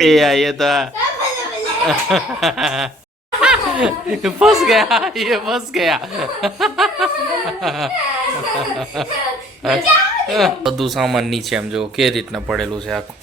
ए ये तो फंस गया ये फंस गया બધું સામાન નીચે આમ જો કે રીતના પડેલું છે આખું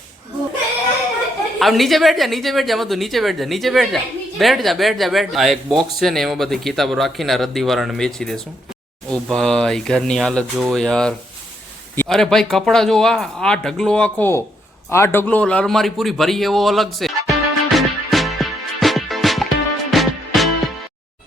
આમ નીચે બેઠ જા નીચે બેઠ જા બધું નીચે બેઠ જા નીચે બેઠ જા બેઠ જા બેઠ જા બેઠ જા. આ એક બોક્સ છે ને એમાં બધી કિતાબો રાખીને રદ્દી વાળાને વેચી દેશું ઓ ભાઈ ઘરની હાલત જો યાર અરે ભાઈ, કપડા જો આ આ ઢગલો આખો, આ ઢગલો અલમારી પૂરી ભરી એવો અલગ છે.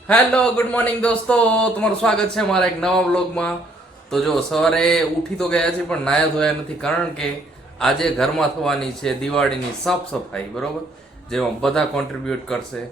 હેલો ગુડ મોર્નિંગ દોસ્તો. તમારું સ્વાગત છે મારા એક નવા બ્લોગમાં તો જો, સવારે ઉઠી તો ગયા છે પણ નાયા ધોયા નથી, કારણ કે આજે ઘરમાં થવાની છે દિવાળીની સાફ સફાઈ, બરોબર? જેમાં બધા કોન્ટ્રીબ્યુટ કરશે.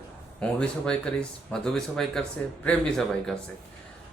હું બી સફાઈ કરીશ, મધુ બી સફાઈ કરશે, પ્રેમ બી સફાઈ કરશે.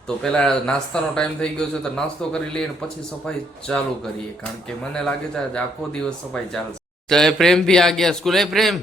તો પેલા નાસ્તાનો ટાઈમ થઈ ગયો છે તો નાસ્તો કરી લઈએ અને પછી સફાઈ ચાલુ કરીએ કારણ કે મને લાગે છે આજે આખો દિવસ સફાઈ ચાલશે तो ये प्रेम भी आ गया स्कूल है प्रेम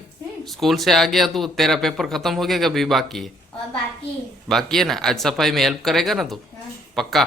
स्कूल से आ गया तू तेरा पेपर खत्म हो गया कि अभी बाकी है और बाकी बाकी है ना आज सफाई में हेल्प करेगा ना तू हाँ, पक्का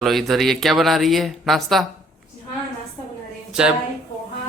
चलो इधर ये क्या बना रही है नाश्ता हाँ नाश्ता बना रहे हैं चाय- चाय पोहा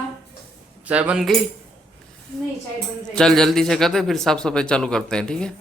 चाय बन गई नहीं चाय बन रही चल जल्दी से करते हैं, फिर साफ सफाई चालू करते हैं ठीक है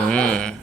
હમ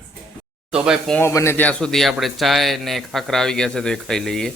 તો ભાઈ પોહો બને ત્યાં સુધી આપણે ચાય ને ખાખરા આવી ગયા છે તો એ ખાઈ લઈએ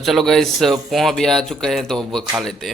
ચલો ગઈસ પોહા બી આ ચૂકે તો ખા લેતે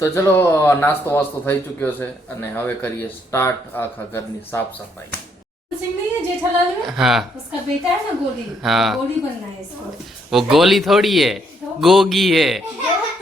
તો ચલો નાસ્તો વાસ્તો થઈ ચૂક્યો છે અને હવે કરીએ સ્ટાર્ટ આખા ઘરની સાફ સફાઈ જેठालाल में हाँ उसका बेटा है ना गोली हाँ गोली बनना है इसको वो गोली थोड़ी है गोगी है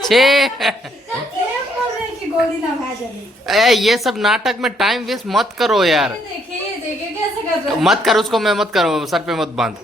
छे बोल रहे हैं कि गोली ना भाजने ए, ये सब नाटक में टाइम वेस्ट मत करो यार देखिए कैसे कर रहे मत कर उसको मैं मत करो सर पे मत बाँध।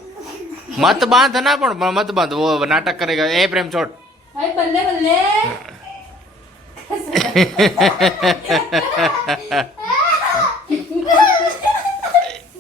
मत बाँध ना पण मत बाँध वो नाटक करेगा। ए प्रेम छोड़। अरे बल्ले बल्ले।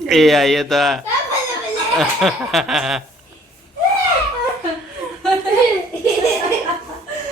ए ये तो।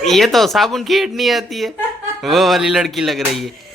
ये तो साबुन की हिट नहीं आती है। वो वाली लड़की लग रही है।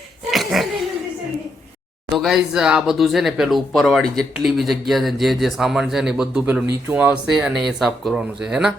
તો ગાઈઝ આ બધું છે ને પેલું ઉપરવાળી જેટલી બી જગ્યા છે જે જે સામાન છે ને એ બધું પેલું નીચું આવશે અને એ સાફ કરવાનું છે હે ને?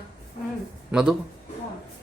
બધું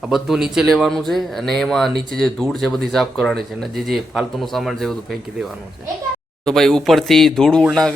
આ બધું નીચે લેવાનું છે અને એમાં નીચે જે ધૂળ છે બધી સાફ કરવાની છે અને જે જે ફાલતુનું સામાન છે બધું ફેંકી દેવાનું છે. તો ભાઈ ઉપરથી ધૂળ ઉળ ના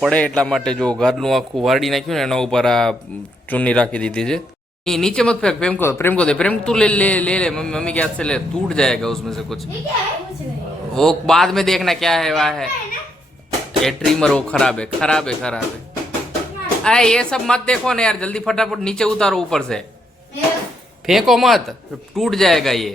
પડે એટલા માટે જો ઘરનું આખું વાળી નાખ્યું ને એના ઉપર આ ચૂની રાખી દીધી છે. એ નીચે મત ફેંક પ્રેમ કહો પ્રેમ કહો દે પ્રેમ તું લે લે લે મમ્મી ક્યાં છે લે તૂટ જાય ઉસમે મેં કુછ. वो बाद में देखना क्या है, वह है। ये ट्रिमर वो खराब है खराब है खराब है। अरे ये सब मत देखो ना यार, जल्दी फटाफट नीचे उतारो ऊपर से। फेंको मत, टूट जाएगा ये।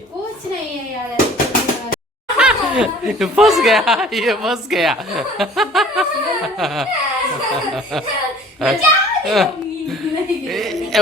फंस गया, ये फंस गया।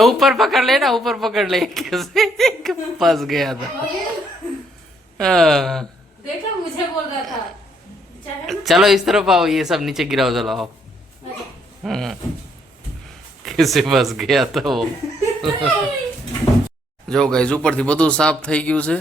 ऊपर पकड़ ले ना ऊपर पकड़ ले कैसे फंस गया था। हाँ। देखा मुझे बोल रहा था चाहे चलो इस तरफ आओ ये सब नीचे गिराओ चलो आओ हम्म। कैसे फंस गया था वो જો ગાઈઝ ઉપરથી બધું સાફ થઈ ગયું છે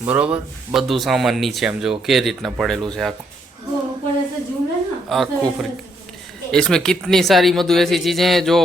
બરોબર બધું સામાન નીચે આમ જો કે રીતના પડેલું છે આખું वो ऊपर ऐसे झूम है ना आँखों पर इसमें कितनी सारी मधु ऐसी चीजें हैं जो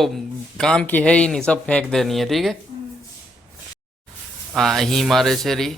काम की है ही नहीं सब फेंक देनी है ठीक है આ અહીં મારે છે રી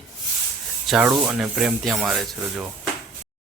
ઝાડુ અને પ્રેમ ત્યાં મારે છે જો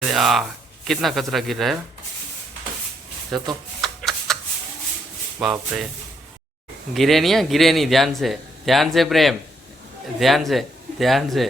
આ कितना कचरा गिर रहा है जतो बाप रे गिरे नहीं है गिरे नहीं ध्यान से ध्यान से प्रेम ध्यान से ध्यान से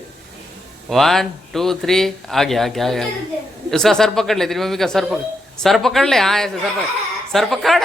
वन टू थ्री आगे आगे आगे आगे उसका सर पकड़ ले तेरी मम्मी का सर पकड़ सर पकड़ ले हाँ ऐसे सर पकड़ सर पकड़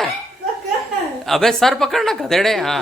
अबे सर पकड़ना गधेड़े हाँ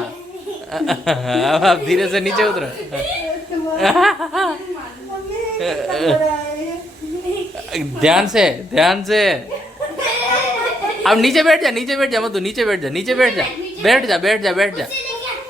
अब आप धीरे से नीचे उतरो ध्यान से ध्यान से। अब नीचे बैठ जा नीचे बैठ जा मत नीचे बैठ जा नीचे बैठ जा। बैठ जा बैठ जा बैठ जा।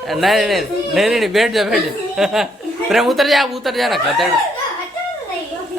नहीं नहीं नहीं नहीं नहीं, नहीं बैठ जा बैठ जा। प्रेम उतर जा अब उतर जा ना गधेड़ा।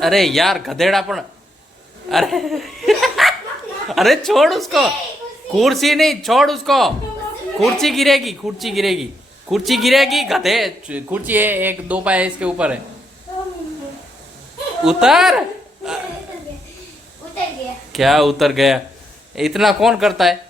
अरे यार गधेड़ा पण। अरे अरे छोड़ उसको। कुर्सी नहीं छोड़ उसको। कुर्सी गिरेगी कुर्सी गिरेगी। कुर्सी गिरेगी गधे कुर्सी है एक दो पाए इसके ऊपर है। उतर उतर गया क्या उतर गया इतना कौन करता है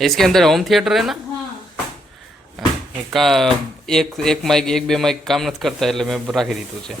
इसके अंदर होम थिएटर है ना हाँ કા એક એક માઇક એક બે માઇક કામ નથી કરતા એટલે મેં રાખી દીધું છે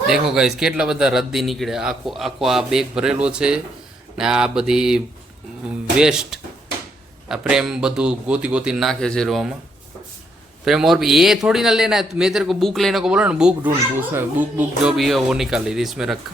દેખો ગાઈસ કેટલા બધા રદ્દી નીકળે આખો આખો આ બેગ ભરેલો છે ને આ બધી વેસ્ટ આ પ્રેમ બધું ગોતી ગોતી નાખે છે રોમાં प्रेम और भी ये थोड़ी ना लेना है मैं तेरे को बुक लेने को बोला ना बुक ढूंढ उसमें बुक बुक जो भी है वो निकाल ली इसमें रख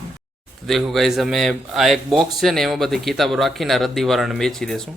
તો દેખો ગાઈઝ અમે આ એક બોક્સ છે ને એમાં બધી કિતાબો રાખીને આ રદ્દીવાળાને વેચી દેશું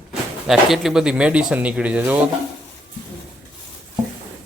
આ કેટલી બધી મેડિસિન નીકળી છે જો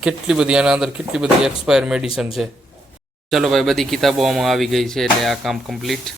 કેટલી બધી આના અંદર કેટલી બધી એક્સપાયર મેડિસિન છે ચલો ભાઈ બધી કિતાબો આમાં આવી ગઈ છે એટલે આ કામ કમ્પ્લીટ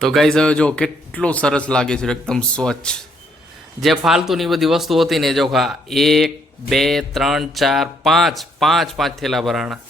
તો ગાઈઝ હવે જો કેટલું સરસ લાગે છે એકદમ સ્વચ્છ જે ફાલતુની બધી વસ્તુ હતી ને જો ખા એક બે ત્રણ ચાર પાંચ પાંચ પાંચ થેલા ભરાણા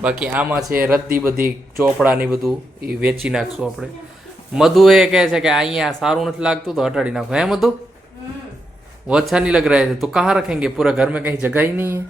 બાકી આમાં છે રદ્દી બધી ચોપડાની બધું એ વેચી નાખશું આપણે મધુ એ કહે છે કે અહીંયા સારું નથી લાગતું તો હટાડી નાખો હે મધુ वो अच्छा नहीं लग रहा है तो कहाँ रखेंगे पूरा घर में कहीं जगह ही नहीं है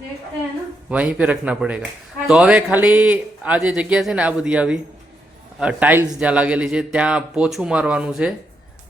देखते हैं ना वहीं पे रखना पड़ेगा તો હવે ખાલી આ જે જગ્યા છે ને આ બધી આવી ટાઇલ્સ જ્યાં લાગેલી છે ત્યાં પોછું મારવાનું છે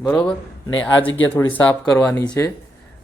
બરોબર ને આ જગ્યા થોડી સાફ કરવાની છે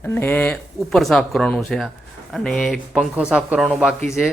અને ઉપર સાફ કરવાનું છે આ અને એક પંખો સાફ કરવાનો બાકી છે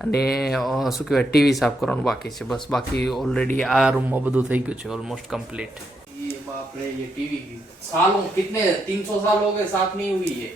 અને અ, શું કહેવાય ટીવી સાફ કરવાનું બાકી છે બસ બાકી ઓલરેડી આ રૂમમાં બધું થઈ ગયું છે ઓલમોસ્ટ કમ્પ્લીટ ये बाप रे ये टीवी सालों कितने 300 साल हो गए साफ नहीं हुई है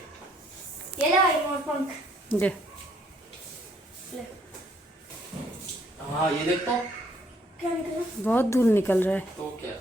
ये लो रिमोट पंख दे हाँ ये देख तो क्या निकला बहुत धूल निकल रहा है તો ક્યાં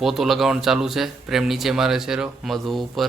પોતો લગાવવાનું ચાલુ છે પ્રેમ નીચે મારે છે રો મધુ ઉપર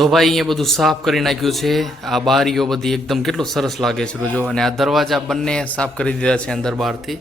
તો ભાઈ, અહીંયા બધું સાફ કરી નાખ્યું છે. આ બારીઓ બધી એકદમ કેટલો સરસ લાગે છે રોજો અને આ દરવાજા બંને સાફ કરી દીધા છે અંદર બહારથી.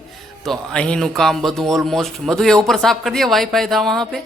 તો અહીંનું કામ બધું ઓલમોસ્ટ બધું એ ઉપર સાફ કરી દે? વાઈફાઈ થા વહાં પે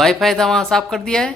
વાઈફાઈ થા વહાં સાફ કરી દીયા હે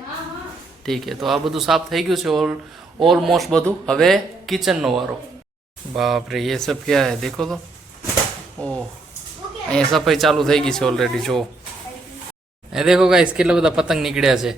ઠીક છે, તો આ બધું સાફ થઈ ગયું છે ઓલ ઓલમોસ્ટ બધું. હવે કિચનનો વારો. બાપરે, એ સબ ક્યાં હે? દેખો તો. ઓહ, અહીંયા સફાઈ ચાલુ થઈ ગઈ છે ઓલરેડી જો. એ દેખો ગાઈસ કેટલા બધા પતંગ નીકળ્યા છે.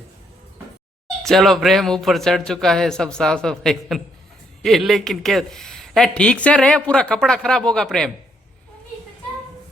चलो, प्रेम ऊपर चढ़ चुका है, सब साफ़ सफ़ाई ये लेकिन क्या ठीक से रहे, पूरा कपड़ा खराब होगा, प्रेम।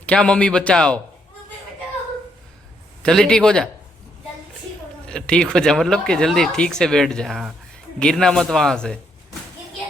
क्या मम्मी बचाओ? जल्दी ठीक हो जा। ठीक हो जा मतलब कि जल्दी ठीक से बैठ जा हाँ। गिरना मत वहाँ से।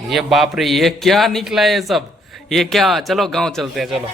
ये बाप रे, ये क्या निकला है सब? ये क्या? चलो, गाँव चलते हैं, चलो।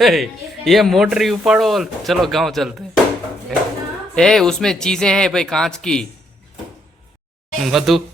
ये मोटरी उपाड़ो चलो, गाँव चलते हैं। ए उसमें चीज़ें हैं भाई, कांच की। मधु,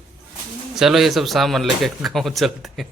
चलो ये सब सामान लेके गाँव चलते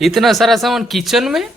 इतना सारा सामान किचन में?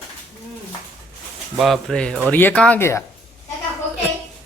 बाप रे, और ये कहाँ गया?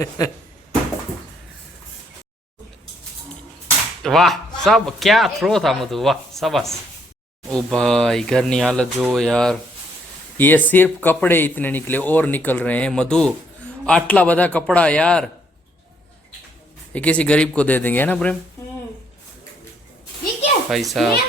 वाह, सब, क्या थ्रो था मधु, वाह, शाबाश। ओ भाई घर की हालत जो यार। ये सिर्फ़ कपड़े इतने निकले, और निकल रहे हैं। मधु, आटला बधा कपड़ा यार। ये किसी गरीब को दे देंगे, है ना, प्रेम? ભાઈ સાહેબ.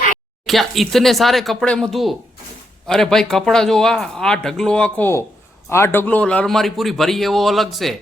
क्या इतने સારે કપડે મધુ? અરે ભાઈ કપડા જો આ आ ढगलो आखो आ ढगलो अलमारी पूरी भरी है वो अलग से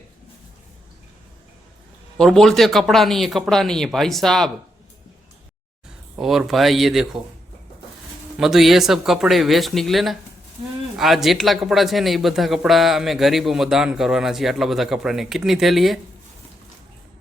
और बोलते हैं कपड़ा नहीं है कपड़ा ભાઈ है भाई साहब और भाई ये મધુ એ સબ કપડે વેસ્ટ નીકળે ને? આ જેટલા કપડા છે ને એ બધા કપડા અમે ગરીબોમાં દાન કરવાના છીએ. આટલા બધા કપડાને. કેટલી થેલી હે?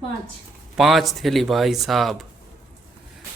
પાંચ. પાંચ થેલી ભાઈ સાહેબ.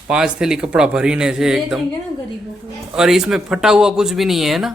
પાંચ થેલી કપડાં ભરીને છે दे એકદમ देंगे ना गरीबों को और इसमें फटा हुआ कुछ भी नहीं है ना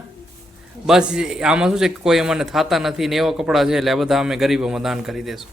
બસ આમાં શું છે કે કોઈ અમને થતા નથી ને એવા કપડાં છે એટલે આ બધા અમે ગરીબોમાં દાન કરી દેશું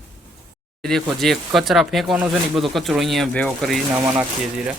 એ દેખો જે કચરા ફેંકવાનો છે ને એ બધો કચરો અહીંયા ભેગો કરીને આમાં નાખીએ છીએ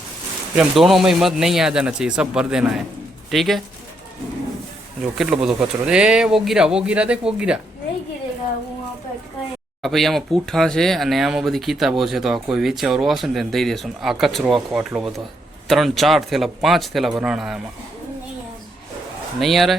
પ્રેમ दोनों में मत नहीं आ जाना चाहिए सब भर देना है ठीक है જો કેટલો બધો કચરો છે એ વો ગીરા વો ગીરા દેખ વો ગીરા ભાઈ આમાં પૂઠા છે અને આમાં બધી કિતાબો છે, તો આ કોઈ વેચાવાળો હશે ને તેને દઈ દેશું. આ કચરો આખો આટલો બધો. ત્રણ, ચાર થેલા, પાંચ થેલા ભરાણા એમાં નહીં યારે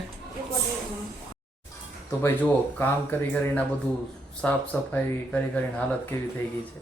તો ભાઈ જુઓ, કામ કરી કરીને આ બધું સાફ સફાઈ કરી કરીને હાલત કેવી થઈ ગઈ છે.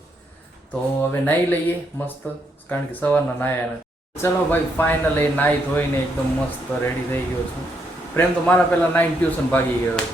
તો હવે નાહી લઈએ મસ્ત, કારણ કે સવારના નાહ્યા નથી. ચલો ભાઈ ફાઇનલી નાહી ધોઈને એકદમ મસ્ત રેડી થઈ ગયો છું. પ્રેમ તો મારા પહેલાં નાઇન ટ્યુશન ભાગી ગયો છે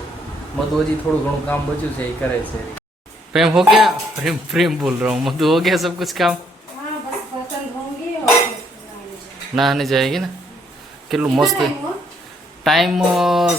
મધુ હજી થોડું ઘણું કામ બચ્યું છે, એ કરે છે. प्रेम हो गया? प्रेम प्रेम बोल रहा हूँ। मधु हो गया सब कुछ काम? नहाने जाएगी ना? કેટલું મસ્ત ટાઈમ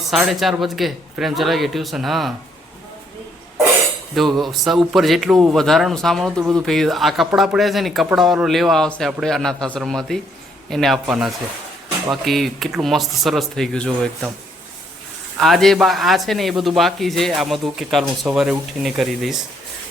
સાડે ચાર વાગે પ્રેમ ચલા ગયા ટ્યુશન હા જો ઉપર જેટલું વધારાનું સામાન હતું બધું ભેગી આ કપડાં પડ્યા છે ને કપડાવાળો લેવા આવશે આપણે અનાથ આશ્રમમાંથી. એને આપવાના છે. બાકી કેટલું મસ્ત સરસ થઈ ગયું જો એકદમ. આ જે આ છે ને એ બધું બાકી છે. આ બધું કે કાલ હું સવારે ઉઠીને કરી દઈશ.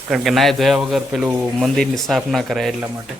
કારણ કે નાય ધોયા વગર પેલું મંદિરની સાફ ના કરાય એટલા માટે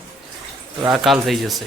તો આ કાલ થઈ જશે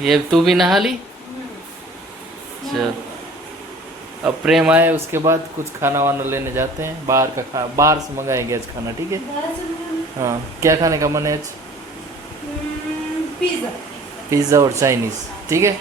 ये तू भी नहा ली चल अब प्रेम आए उसके बाद कुछ खाना वाना लेने जाते हैं बाहर का खा बाहर से मंगाएंगे आज खाना ठीक है हाँ क्या खाने का मन है आज પીઝા પીઝા ઓર ચાઇનીઝ ઠીક હે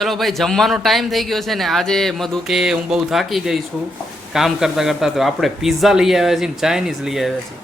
ચલો ભાઈ જમવાનો ટાઈમ થઈ ગયો છે ને આજે મધુ કે હું બહુ થાકી ગઈ છું કામ કરતા કરતા તો આપણે પીઝા લઈ આવ્યા છીએ ને ચાઇનીઝ લઈ આવ્યા છીએ.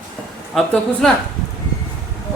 અબ તો ખુશ ના?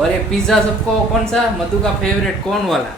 અરે પીઝા સબકો કોણ कौन सा मधु का फेवरेट कौन वाला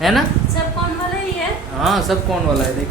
है ना सब कौन वाला ही है? हाँ सब कौन वाला है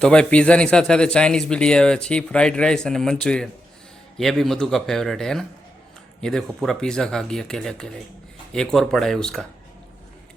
તો ભાઈ પિઝાની સાથે સાથે ચાઇનીઝ બી લઈ આવ્યા છીએ ફ્રાઈડ રાઈસ અને મંચુરિયન. એ બી મધુ કા ફેવરેટ હે ને? ये देखो पूरा पिज़्ज़ा खा गया अकेले अकेले एक और पड़ा है उसका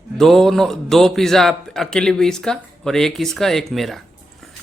दोनों दो पिज़्ज़ा अकेले भी इसका और एक इसका एक मेरा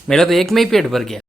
मेरा तो एक में ही पेट भर गया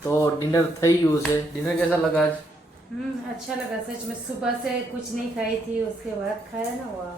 तो डिनर થઈ ગયું છે डिनर कैसा लगा आज हम्म अच्छा लगा सच में सुबह से कुछ नहीं खाई थी उसके बाद खाया ना वाह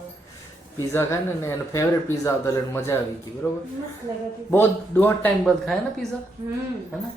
पिज़्ज़ा खाए ને એનો ફેવરેટ પિઝા હતો એટલે મજા આવી ગઈ બરોબર मस्त लगा थी બહુ દોઢ ટાઈમ બાદ ખાય ને પિઝા हम्म હે ને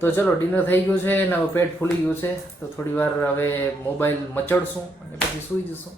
તો ચલો ડિનર થઈ ગયું છે અને હવે પેટ ફૂલી ગયું છે. તો થોડી વાર હવે મોબાઈલ મચડશું અને પછી સૂઈ જશું.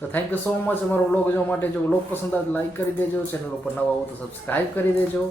તો થેન્ક યુ સો મચ અમારો વ્લોગ જોવા માટે. જો વ્લોગ પસંદ આવે લાઈક કરી દેજો. ચેનલ ઉપર નવા હો તો સબસ્ક્રાઈબ કરી દેજો.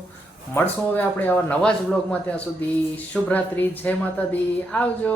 મળશું હવે આપણે આવા નવા જ વ્લોગમાં ત્યાં સુધી. શુભરાત્રી. જય માતા દી આવજો.